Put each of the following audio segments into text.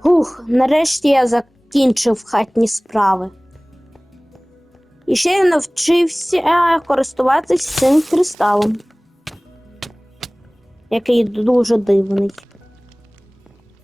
Хух, нарешті я закінчив хатні справи. І ще я навчився користуватись цим кристалом, який дуже дивний.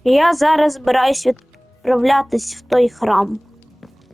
І я зараз збираюсь відправлятись в той храм.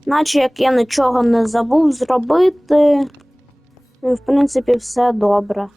Наче як я нічого не забув зробити, в принципі, все добре.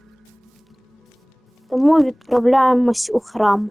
Тому відправляємось у храм.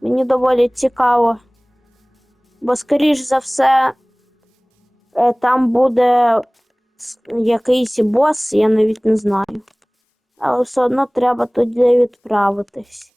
Мені доволі цікаво, бо, скоріш за все, е, там буде якийсь бос, я навіть не знаю. Але все одно треба туди відправитись.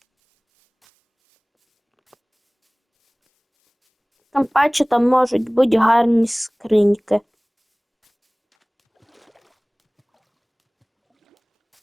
Там паче там можуть бути гарні скриньки.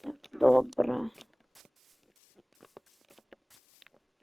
Так, добре.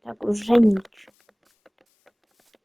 Так, вже ніч.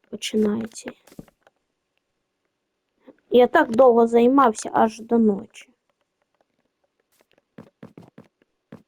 Починається. Я так довго займався аж до ночі.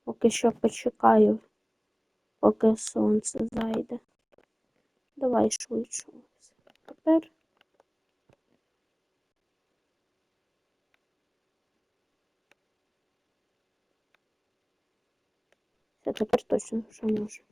Поки що почекаю, поки сонце зайде. Давай швидше. Тепер. Все, тепер точно вже можу.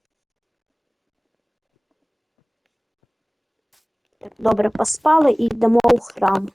Добре, поспали і йдемо у храм.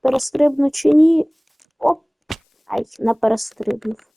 Перестрибну чи ні? Оп! Ай, не перестрибнув.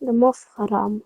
Йдемо в храм.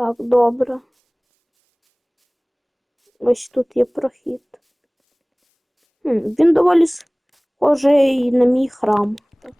Так, добре. Ось тут є прохід. Хм, він доволі схожий на мій храм. Так.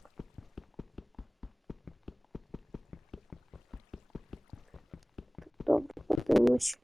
Добре, подивимось.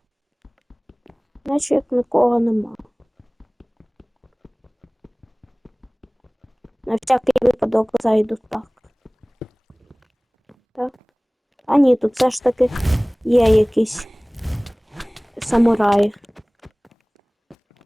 Наче як нікого нема. На всякий випадок зайду так. Так. А ні, тут все ж таки є якісь самураї.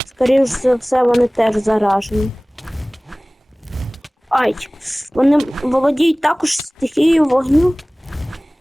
Скоріше за все, вони теж заражені. Ай, вони володіють також стихією вогню.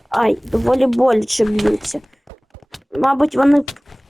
Ай, доволі боляче б'ються. Мабуть, вони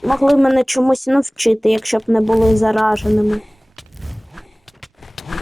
могли мене чомусь навчити, якщо б не були зараженими.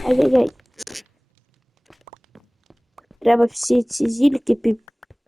Ай-яй-яй. Треба всі ці зільки пі-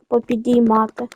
попідіймати.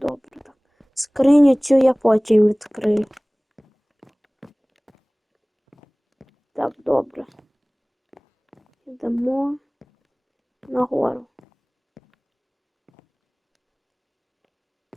Добре, так. Скриню цю я потім відкрию. Так, добре. Йдемо нагору.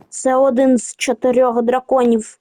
Це один з чотирьох драконів.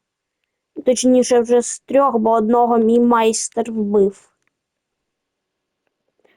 Точніше, вже з трьох, бо одного мій майстер вбив.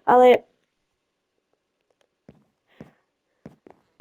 Але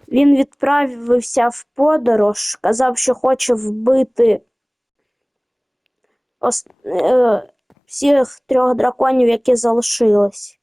він відправився в подорож, казав, що хоче вбити ос- е, всіх трьох драконів, які залишились.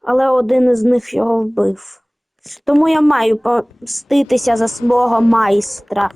Але один із них його вбив. Тому я маю помститися за свого майстра.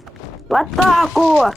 В атаку!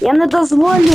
Я не дозволю.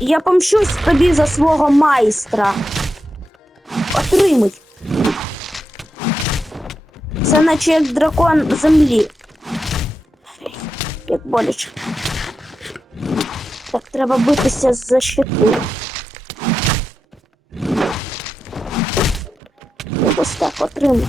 Я помщусь тобі за свого майстра. Отримуй. Це наче як дракон землі. Як боляче. Так, треба битися за щиту. Ось так отримуй.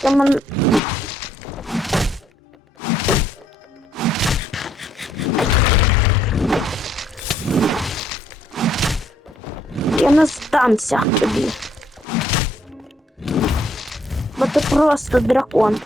Та мен... Я не здамся тобі. Бо ти просто дракон.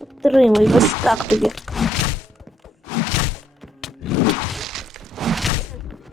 Отримай, ось так тобі.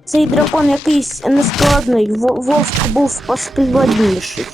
Цей дракон якийсь нескладний. Вовк був поскладніший,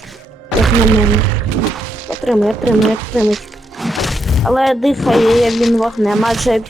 як на мене. Отримай. отримуй, отримуй. Але дихає він вогнем, адже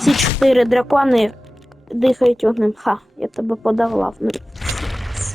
ці чотири дракони дихають вогнем. Ха, я тебе подавав. Ну,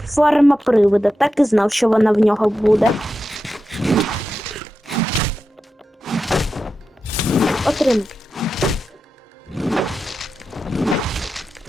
Форма привида. Так і знав, що вона в нього буде. Отримай.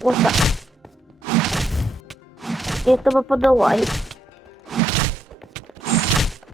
Отак. Я тебе подолаю.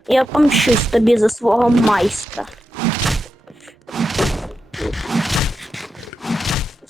Я помщусь тобі за свого майстра.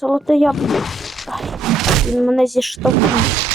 Золоте яблуко. Ай, він мене зіштовхнув.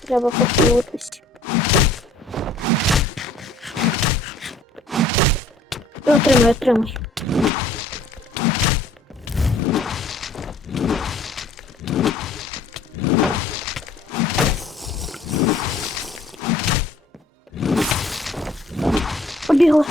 Треба похилитись. Отримай, отримай. Побігла.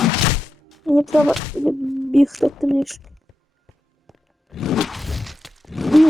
Мені треба бігти трішки. Ні,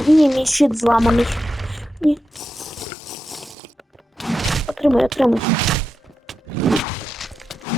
Ні, мій щит зламаний. Ні. Отримай, отримай.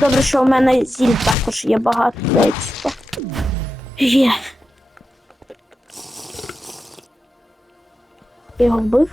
Добре, що у мене зіль також є багато децько. Є. Я його вбив?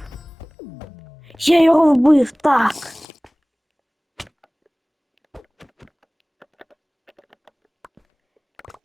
Я його вбив, так.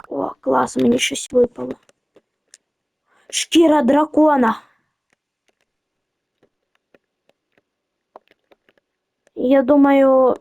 О, клас, мені щось випало. Шкіра дракона. Я думаю,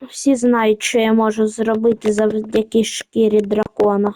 всі знають, що я можу зробити завдяки шкірі дракона.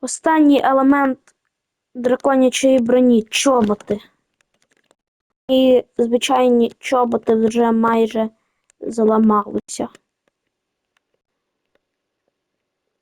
Останній елемент драконячої броні чоботи. І звичайні чоботи вже майже заламалися.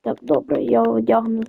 Так, добре, я одягну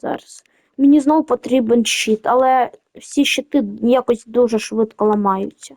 зараз. Мені знову потрібен щит, але всі щити якось дуже швидко ламаються.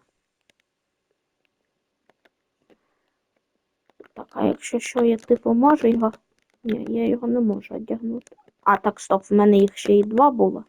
Так, а якщо що, я типу можу його. Ні, я його не можу одягнути. А, так, стоп, в мене їх ще і два було.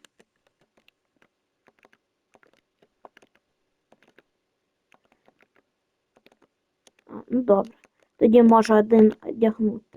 А, ну добре. Тоді можу один одягнути.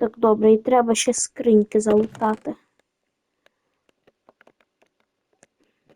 Так, добре, і треба ще скриньки залутати.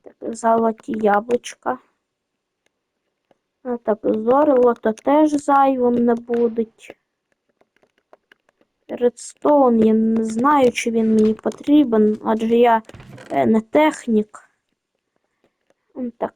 Так, золоті яблучка. А так, зорелото теж зайвим не будуть. Редстоун, я не знаю, чи він мені потрібен, адже я е, не технік. Так,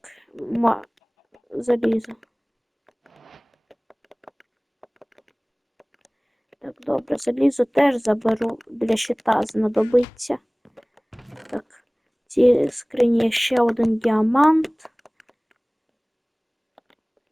залізо. Так, добре, залізо теж заберу для щита знадобиться. Так, в цій скрині є ще один діамант.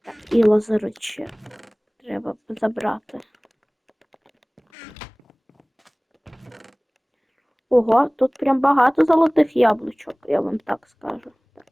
Так, і лазероче треба забрати. Ого, тут прям багато золотих яблучок, я вам так скажу. Так.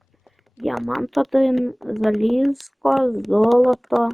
Діамант один, залізко, золото.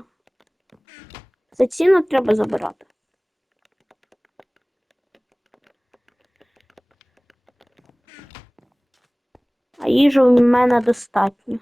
За ціну треба забирати. А їжі в мене достатньо.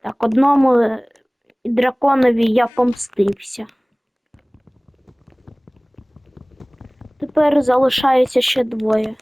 Так, одному драконові я помстився. Тепер залишається ще двоє.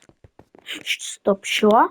Стоп, що?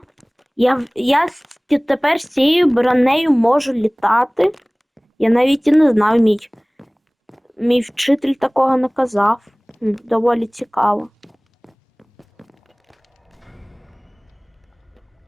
Я, я тепер з цією бронею можу літати. Я навіть і не знав, мій, мій вчитель такого не казав. Доволі цікаво.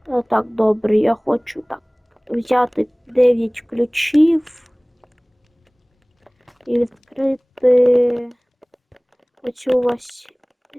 Так, добре, я хочу так взяти 9 ключів і відкрити оцю ось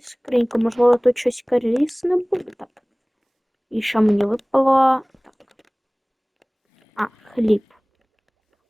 скриньку. Можливо, тут щось корисне буде. Так. І що мені випало? Так. А, хліб.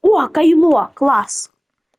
О, кайло! Клас!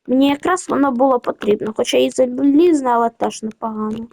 Мені якраз воно було потрібно, хоча і залізне, але теж непогано.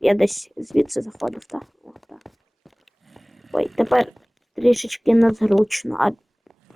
Я десь звідси заходив, так? О, так. Ой, тепер трішечки незручно. А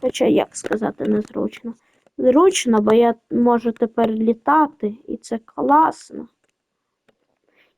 хоча як сказати незручно? Зручно, бо я можу тепер літати, і це класно.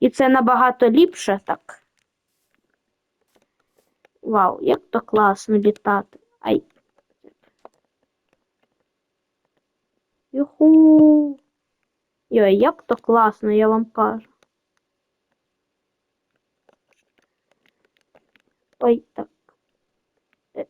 І це набагато ліпше, так. Вау, як то класно літати. Ай. Юху. Йой, як то класно, я вам кажу. Ой, так. Е.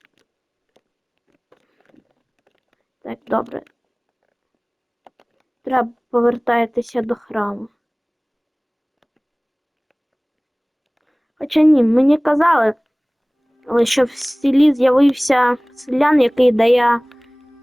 Так, добре. Треба повертатися до храму. Хоча ні, мені казали, але що в селі з'явився селян, який дає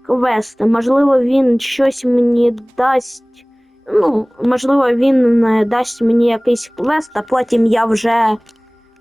квести. Можливо, він щось мені дасть. Ну, можливо, він е, дасть мені якийсь квест, а потім я вже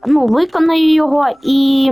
ну, виконаю його і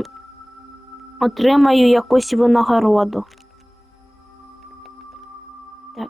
отримаю якусь винагороду. Так.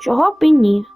Чого б і ні?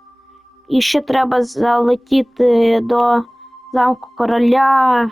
І ще треба залетіти до замку короля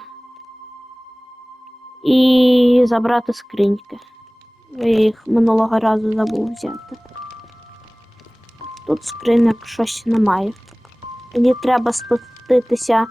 і забрати скриньки. Я їх минулого разу забув взяти. Тут скриньок щось немає. Мені треба спуститися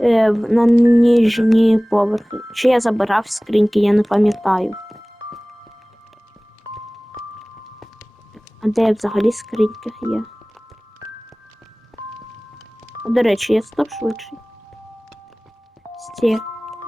на ніжні поверхи. Чи я забирав скриньки, я не пам'ятаю. А де взагалі скриньки є? А, До речі, я став швидший. Сті.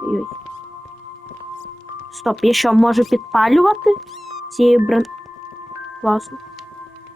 Ой. Стоп, я що, можу підпалювати? Цією бран... Класно.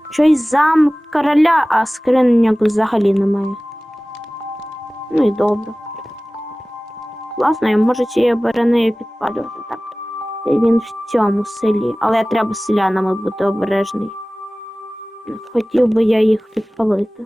Щось зам короля, а скриньок взагалі немає. Ну і добре. Класно, я можу цією баранею підпалювати. Так. Він в цьому селі. Але треба селянами бути обережний. Хотів би я їх підпалити.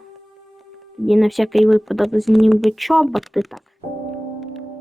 Тоді на всякий випадок зніму би чоботи так.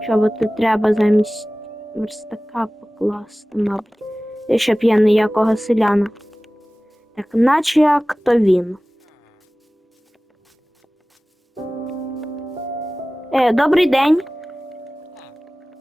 Чоботи треба замість верстака покласти, мабуть. Щоб я ніякого селяна. Так, наче як то він. Е, добрий день.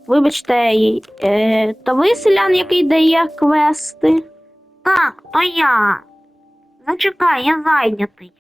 Вибачте, е, то ви селян, який дає квести? Так, то я. Зачекай, я зайнятий.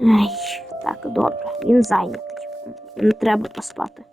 Ай, так, добре, він зайнятий. Не треба поспати.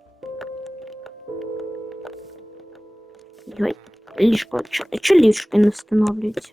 Йой, ліжко, чо ліжко не встановлюється?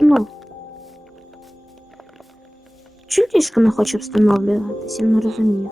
Ну. Чо ліжко не хоче встановлюватися, не розумію.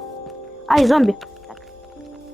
Ай, зомбі.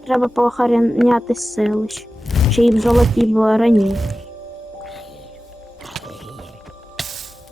Треба поохороняти селище. Ще й в золотій броні.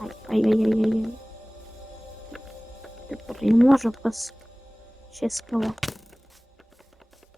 Ай, ай-яй-яй-яй. Тепер я можу пос... Ще.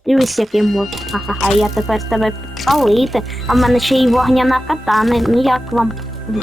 Дивись, як я можу. Ха-ха-ха, я тепер тебе підпалити, а в мене ще й вогняна катана. Ну як вам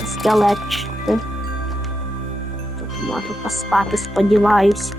скелетчити? Тут можу поспати, сподіваюсь.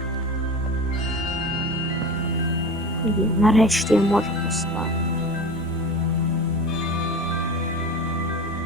Є, нарешті я можу поспати.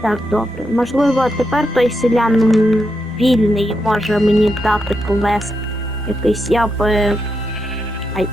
Так, добре. Можливо, тепер той селян вільний може мені дати квест якийсь. Я б. е, Ай.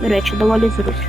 До речі, доволі зручно.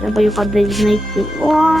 Треба його десь знайти. О!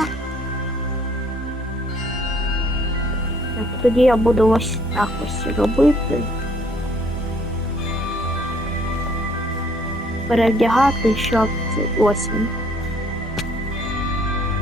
Так, тоді я буду ось так ось робити. Перевдягати, щоб ось він.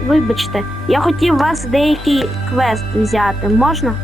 Вибачте, я хотів вас деякий квест взяти. Можна?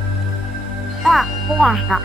Так, можна.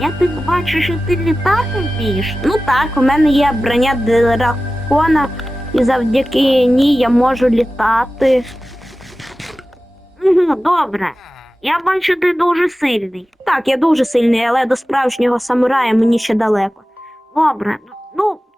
Я тут бачу, що ти літати вмієш. Ну так, у мене є броня дракона, і завдяки ній я можу літати. Угу, добре. Я бачу, ти дуже сильний. Так, я дуже сильний, але до справжнього самурая мені ще далеко. Добре.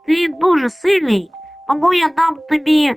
Ти дуже сильний, тому я дам тобі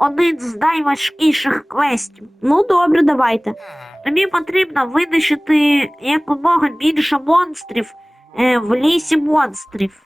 один з найважкіших квестів. Ну, добре, давайте. Тобі потрібно винищити якомога більше монстрів е, в лісі монстрів.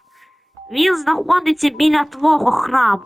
Він знаходиться біля твого храму.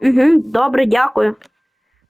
Угу, добре, дякую.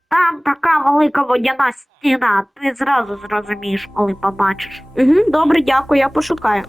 Там така велика водяна стіна. Ти зразу зрозумієш, коли побачиш. Угу, добре, дякую, я пошукаю.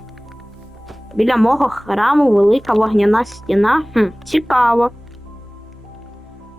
Біля мого храму велика вогняна стіна. Хм, Цікаво.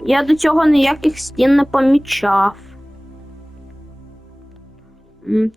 Я до цього ніяких стін не помічав.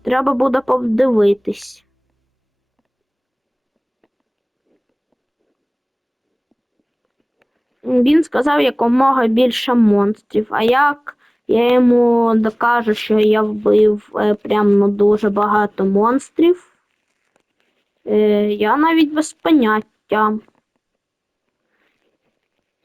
Треба буде подивитись. Він сказав якомога більше монстрів. А як я йому докажу, що я вбив е, прям ну, дуже багато монстрів? Е, я навіть без поняття.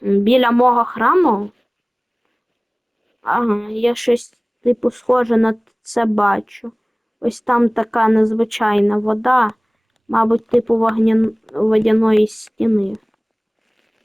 Біля мого храму? Ага, я щось типу схоже на це бачу. Ось там така незвичайна вода, мабуть, типу вогнян... водяної стіни.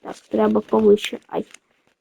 Так, треба повище. Ай,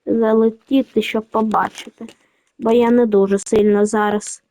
залетіти, щоб побачити. Бо я не дуже сильно зараз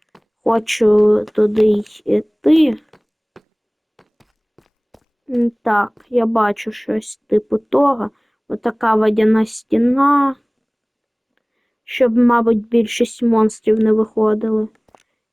хочу туди йти. Так, я бачу щось типу того. Отака водяна стіна. Щоб, мабуть, більшість монстрів не виходили.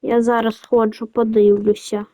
Я зараз сходжу, подивлюся.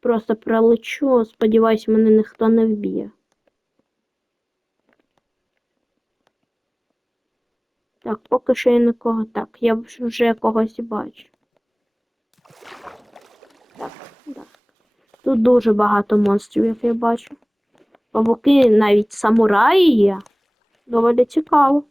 Просто пролечу, сподіваюсь, мене ніхто не вб'є. Так, поки що я нікого. Так, я вже когось бачу. Так, так. Тут дуже багато монстрів, як я бачу. Павуки навіть самураї є. Доволі цікаво.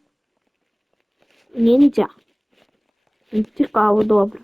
Ніндзя. Цікаво, добре.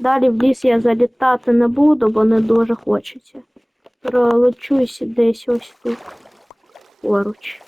Далі в ліс я залітати не буду, бо не дуже хочеться. Пролечусь десь ось тут поруч.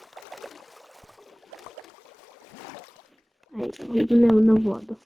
Ай, не на воду.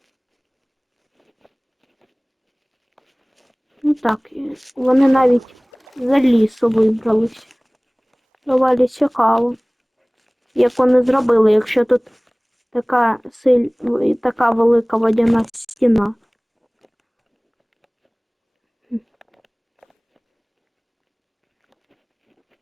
Ну так, вони навіть за лісу вибрались. Доволі цікаво. Як вони зробили, якщо тут така силь... така велика водяна стіна.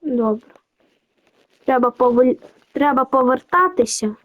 Добре. Треба повер... Треба повертатися.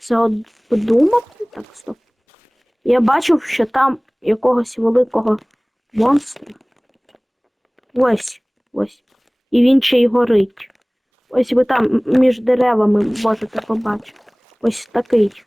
Це от подумати? Так, стоп. Я бачив, що там якогось великого монстра. Ось, ось. І він ще й горить. Ось ви там між деревами можете побачити. Ось такий.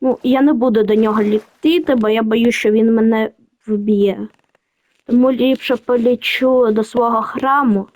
Ну, я не буду до нього літити, бо я боюсь, що він мене вб'є. Тому ліпше полічу до свого храму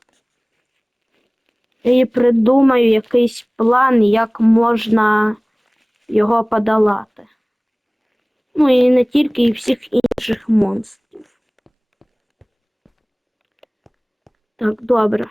і придумаю якийсь план, як можна його подолати. Ну і не тільки, і всіх інших монстрів. Так, добре.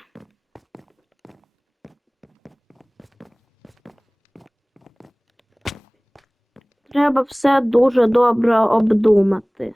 Треба все дуже добре обдумати.